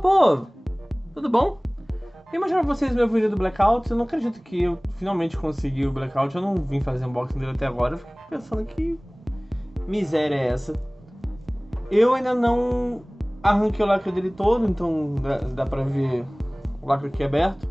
pô, tudo bom? Pra vocês meu vídeo do Blackout. Eu não acredito que eu finalmente consegui o Blackout. Eu não vim fazer unboxing dele até agora. Eu fiquei pensando que miséria é essa. Eu ainda não arranquei o lacre dele todo, então dá, dá pra ver o lacre aqui aberto.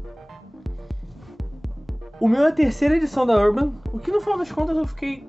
O meu é a terceira edição da Urban, o que no final das contas eu fiquei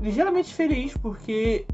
ligeiramente feliz, porque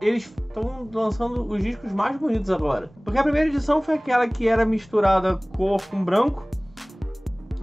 eles estão lançando os discos mais bonitos agora. Porque a primeira edição foi aquela que era misturada cor com branco.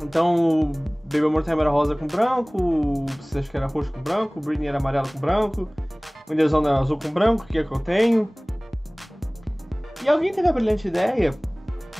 Então, o Baby Amor era rosa com branco, o acho que era roxo com branco, o Britney era amarelo com branco, o Windows era azul com branco, que é que eu tenho. E alguém teve a brilhante ideia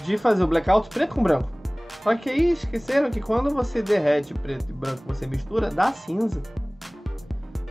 de fazer o blackout preto com branco. Só que aí esqueceram que quando você derrete preto e branco, você mistura, dá cinza.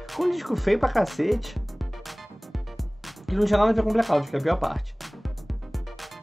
Ficou um disco feio pra cacete. E não tinha nada a ver com blackout, que é a pior parte.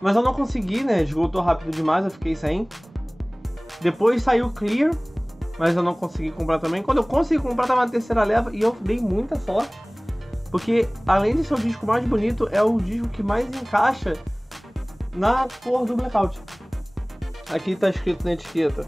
Mas eu não consegui, né? Esgotou rápido demais, eu fiquei sem. Depois saiu Clear, mas eu não consegui comprar também. Quando eu consegui comprar, tava na terceira leva e eu dei muita sorte. Porque além de ser o disco mais bonito, é o disco que mais encaixa na cor do blackout. Aqui está escrito na etiqueta.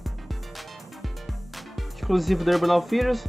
Exclusivo da Urban Outfitters,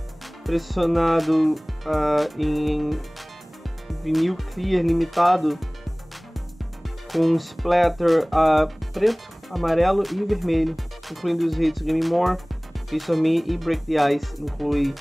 pressionado uh, em vinil clear limitado com splatter uh, preto, amarelo e vermelho, incluindo os hits Game More, Piece of Me e Break the Ice, inclui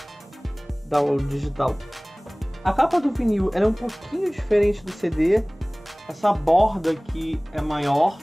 download digital. A capa do vinil é um pouquinho diferente do CD, essa borda aqui é maior,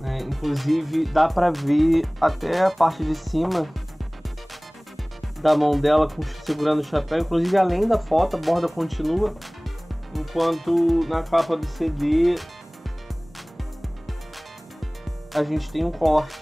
né? Inclusive dá pra ver até a parte de cima da mão dela segurando o chapéu. Inclusive além da foto, a borda continua. Enquanto na capa do CD a gente tem um corte.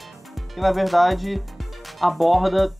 Que na verdade a borda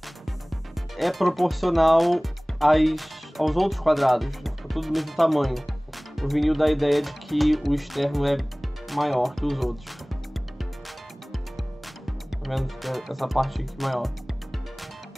é proporcional às, aos outros quadrados. Fica tudo do mesmo tamanho. O vinil dá a ideia de que o externo é maior que os outros. Tá vendo? Essa parte aqui maior.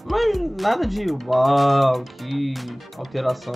Mas nada de uau, que alteração.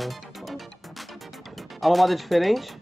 A lomada é diferente.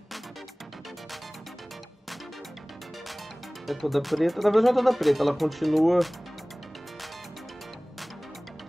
É toda preta. Na verdade não é toda preta, ela continua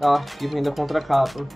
a arte que vem da contracapa.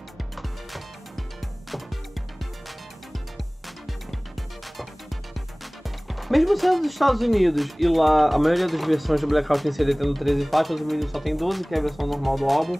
Mesmo sendo dos Estados Unidos e lá a maioria das versões do Blackout tem CD tendo 13 faixas, o menino só tem 12, que é a versão normal do álbum.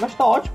Mas tá ótimo.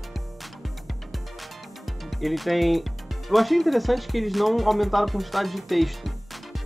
Ele tem. Eu achei interessante que eles não aumentaram a quantidade de texto.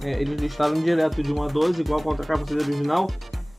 É, eles listaram direto de 1 a 12, igual contra a capa original.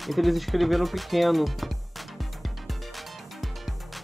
Então eles escreveram pequeno.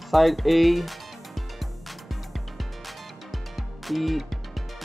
Side A. E.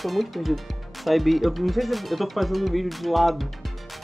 Tô muito perdido. Side Eu não sei se eu tô fazendo o vídeo de lado,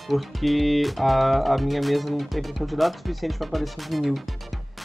porque a, a minha mesa não tem profundidade suficiente para aparecer o vinil.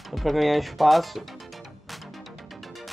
Então, para ganhar espaço,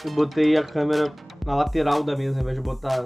eu botei a câmera na lateral da mesa, ao invés de botar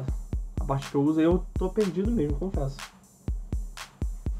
a parte que eu uso. Eu tô perdido mesmo, confesso.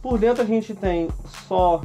Por dentro a gente tem só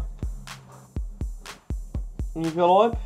um envelope.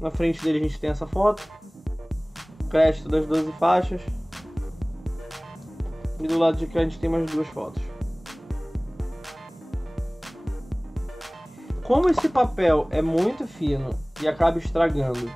Na frente dele a gente tem essa foto. Crédito das 12 faixas. E do lado de cá a gente tem mais duas fotos. Como esse papel é muito fino e acaba estragando,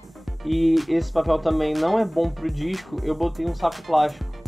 e esse papel também não é bom pro disco, eu botei um saco plástico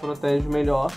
protege melhor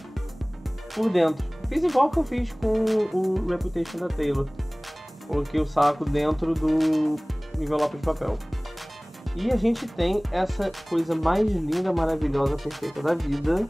por dentro. Fiz igual que eu fiz com o Reputation da Taylor. Coloquei o saco dentro do envelope de papel. E a gente tem essa coisa mais linda, maravilhosa, perfeita da vida,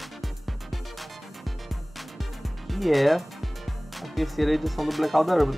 que é a terceira edição do Blackout Urban.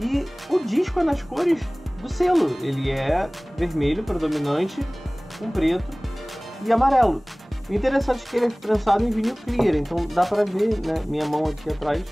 E o disco é nas cores do selo. Ele é vermelho predominante, com preto e amarelo. O interessante é que ele é prensado em vinil clear, então dá pra ver, né, minha mão aqui atrás.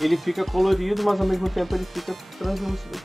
Ele fica colorido, mas ao mesmo tempo ele fica translúcido.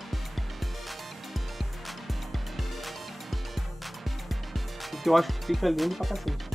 O que eu acho que fica lindo pra cacete.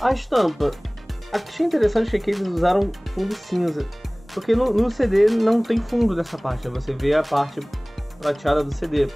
A estampa. Achei interessante é que eles usaram fundo cinza. Porque no, no, CD não tem fundo dessa parte, né? você vê a parte prateada do CD.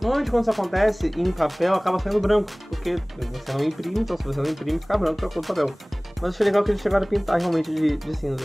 Normalmente quando isso acontece em papel acaba saindo branco, porque você não imprime, então se você não imprime fica branco é a cor do papel. Mas achei legal que eles chegaram a pintar realmente de, de cinza.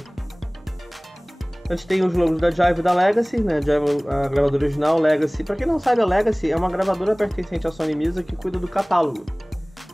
A gente tem os logos da Jive e da Legacy, né? Jive, a gravadora original, Legacy. Pra quem não sabe, a Legacy é uma gravadora pertencente à Sony Music que cuida do catálogo.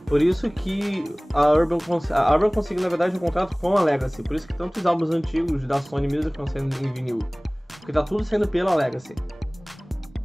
Por isso que a Urban, a Urban conseguiu, na verdade, um contrato com a Legacy. Por isso que tantos álbuns antigos da Sony Music estão saindo em vinil. Porque tá tudo saindo pela Legacy.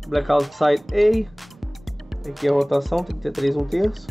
Blackout Side A. Aqui é a rotação, 33 um terço.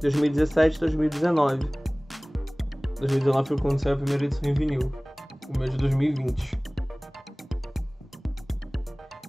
2017 2019. 2019 foi quando saiu a primeira edição em vinil o mês de 2020.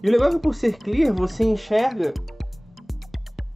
E o legal é que por ser clear, você enxerga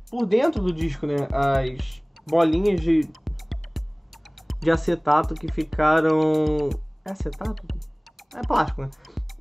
por dentro do disco, né, as bolinhas de, de acetato que ficaram... É acetato? É plástico, né?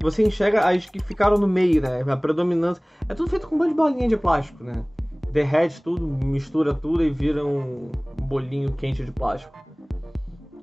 Você enxerga as que ficaram no meio, né? A predominância. É tudo feito com um monte de bolinha de plástico, né? Derrete tudo, mistura tudo e vira um bolinho quente de plástico.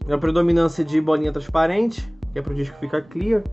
A predominância de bolinha transparente, que é para o disco ficar clear,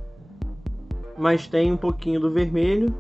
mas tem um pouquinho do vermelho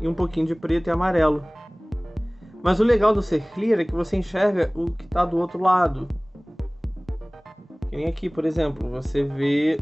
e um pouquinho de preto e amarelo. Mas o legal do ser clear é que você enxerga o que está do outro lado. Que nem aqui, por exemplo, você vê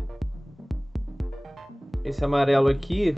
esse amarelo aqui,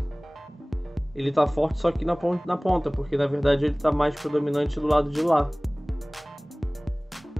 ele tá forte só aqui na ponta, na ponta, porque na verdade ele tá mais predominante do lado de lá.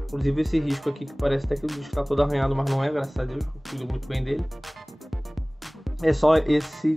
Inclusive esse risco aqui que parece até que o disco tá todo arranhado, mas não é, graças a Deus, cuido muito bem dele. É só esse,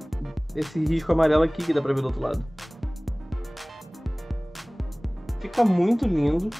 esse risco amarelo aqui que dá pra ver do outro lado. Fica muito lindo.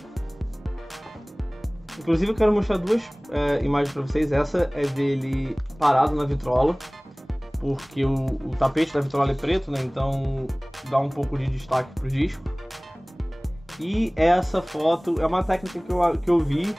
Inclusive eu quero mostrar duas é, imagens para vocês. Essa é dele parado na vitrola, porque o, o tapete da vitrola é preto, né? Então dá um pouco de destaque pro disco. E essa foto é uma técnica que eu, que eu vi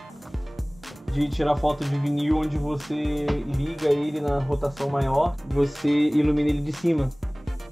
de tirar foto de vinil onde você liga ele na rotação maior, você ilumina ele de cima.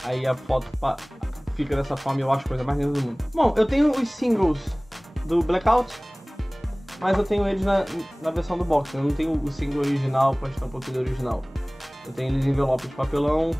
Aí a foto fica dessa forma e eu acho a coisa mais linda do mundo. Bom, eu tenho os singles do Blackout, mas eu tenho eles na, na versão do box. Eu não tenho o single original com a estampa original. Eu tenho eles em envelope de papelão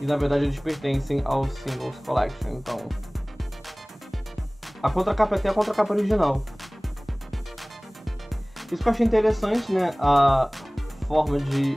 e na verdade eles pertencem ao Singles Collection. Então, a contracapa até a contracapa original. Isso que eu achei interessante, né? A forma de.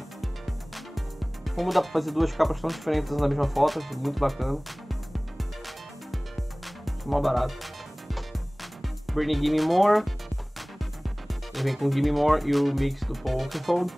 Como dá pra fazer duas capas tão diferentes na mesma foto, muito bacana. Mó barato. Britney Gimme More. Ele vem com Gimme More e o mix do Paul Oakenfold.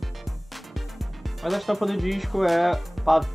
Mas a estampa do disco é pad...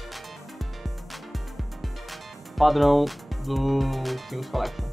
padrão do Singles Collection.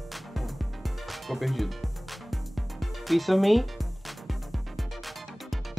Ficou perdido. Piece of Me.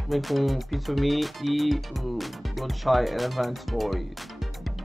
Vem com Piece of Me e o Don't Shy Advance Boy.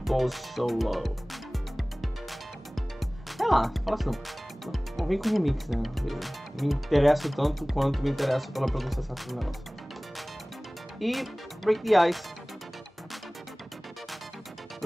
Go Solo. Sei lá, fala assim. Não vem com remix, né? Eu me interesso tanto quanto me interesso pela produção do negócio. E Break the Ice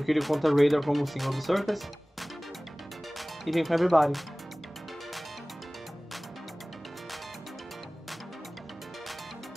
porque ele conta Raider como single do Circus. E vem com Everybody.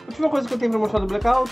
Última coisa que eu tenho pra mostrar do Blackout.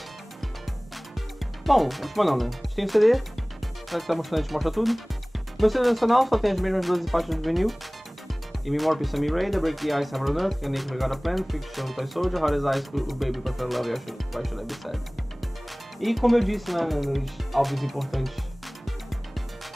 Bom, última não, né? A gente tem o CD. Será que tá mostrando, a gente mostra tudo. Meu CD nacional só tem as mesmas 12 faixas do vinil. Piece of Me Raider, Break the Ice, Have on Earth, Can We Got a Plan, Show, Toy Soldier, Hard as Ice, o Baby, Prefer Love, Why Should I Be Sad. E como eu disse né, nos álbuns importantes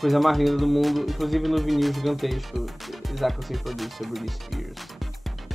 coisa mais linda do mundo, inclusive no vinil gigantesco Isaac Osiris produz sobre Britney Spears.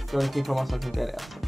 Que é a única informação que interessa.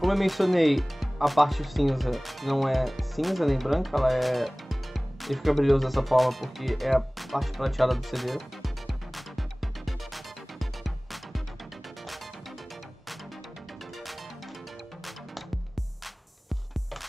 Como eu mencionei, a parte cinza não é cinza nem branca, ela é. Ele fica brilhoso dessa forma porque é a parte prateada do CD.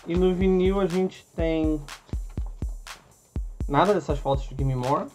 E no vinil a gente tem nada dessas fotos de Gimme More,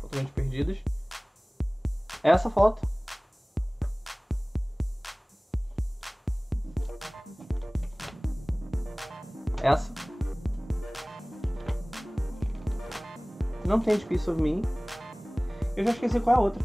totalmente perdidas. Essa foto. Essa. Não tem Speed of Me. Eu já esqueci qual é a outra.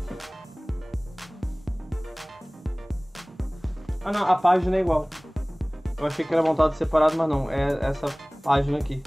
Ah não, a página é igual. Eu achei que era montado separado, mas não. É essa página aqui.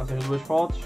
Essas duas fotos.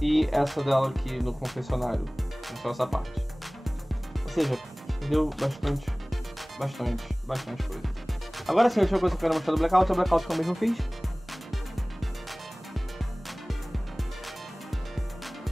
E essa dela aqui no confessionário. Só essa parte. Ou seja, deu bastante bastante, bastante coisa. Agora sim, a última coisa que eu quero mostrar do Blackout é o Blackout que eu mesmo fiz.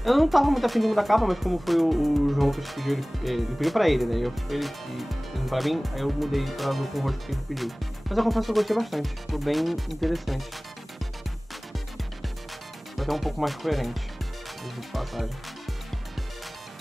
Eu não tava muito afim de mudar a capa, mas como foi o, o João que pediu, ele, ele pediu pra ele, né? Eu ele e pra mim, aí eu mudei pra ver com o rosto que ele pediu. Mas eu confesso que eu gostei bastante, ficou bem interessante. Foi até um pouco mais coerente, de passagem.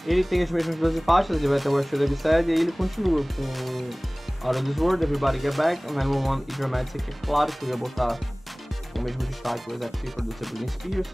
Ele tem as mesmas 12 faixas, ele vai até o Have Said, e aí ele continua com Out of This World, Everybody Get Back, 911 e Dramatic, é claro que eu ia botar o mesmo destaque, o Executive Producer Britney Spears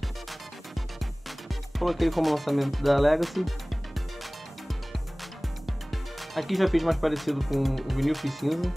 coloquei como lançamento da Legacy. Aqui já fiz mais parecido com o vinil, cinza.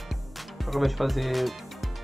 Invés de fazer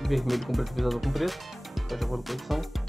vermelho com preto, visador com preto. Fica de acordo com a edição.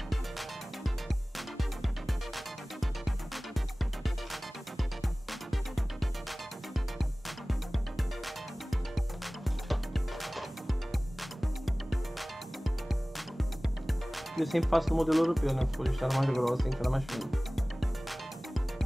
Eu sempre faço o modelo europeu, né? Por estar mais grossa e entrar mais fino.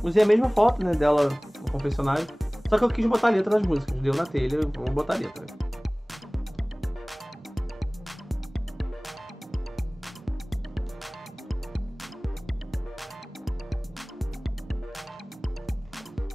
Usei a mesma foto, né, dela no confessionário. Só que eu quis botar a letra das músicas. Deu na telha, vou botar a letra.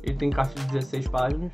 Ele tem caixa de 16 páginas.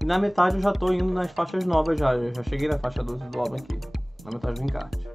E na metade eu já tô indo nas faixas novas já. Eu já cheguei na faixa 12 do álbum aqui. Na metade do encarte.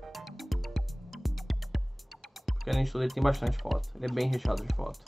Além de tudo ele tem bastante foto. Ele é bem recheado de foto.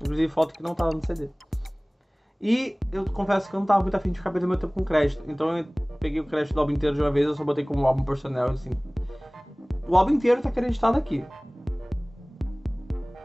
Inclusive foto que não tava no CD. E eu confesso que eu não tava muito afim de ficar perdendo meu tempo com crédito. Então eu peguei o crédito do álbum inteiro de uma vez, eu só botei como álbum personal, assim. O álbum inteiro tá acreditado aqui.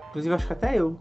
Inclusive acho que até eu.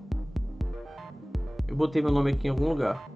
Eu botei meu nome aqui em algum lugar.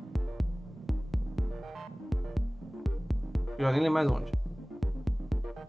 Já nem lembro mais onde.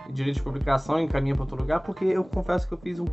Direito de publicação encaminha para outro lugar, porque eu confesso que eu fiz um.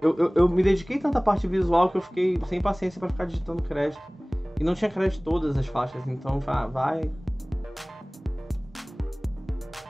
Eu, eu, eu me dediquei tanta parte visual que eu fiquei sem paciência para ficar digitando crédito. E não tinha crédito todas as faixas, então vá, vai.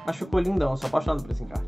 Mas ficou lindão, eu sou apaixonado por esse encarte.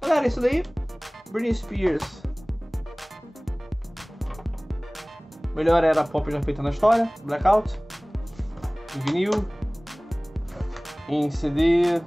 Galera, isso daí. Britney Spears. Melhor era pop já feita na história, Blackout vinil, em CD,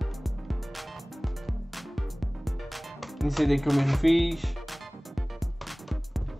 em CD que eu mesmo fiz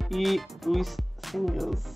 e os singles.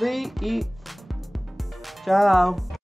E, e tchau!